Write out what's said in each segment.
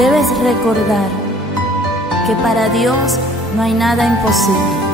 debes recordar que para Dios no hay nada imposible.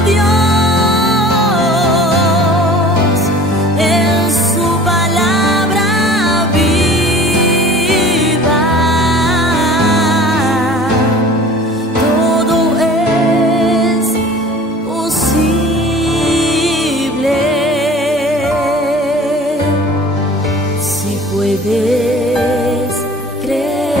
fez crer.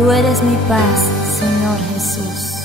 Tú eres mi paz, Señor Jesús.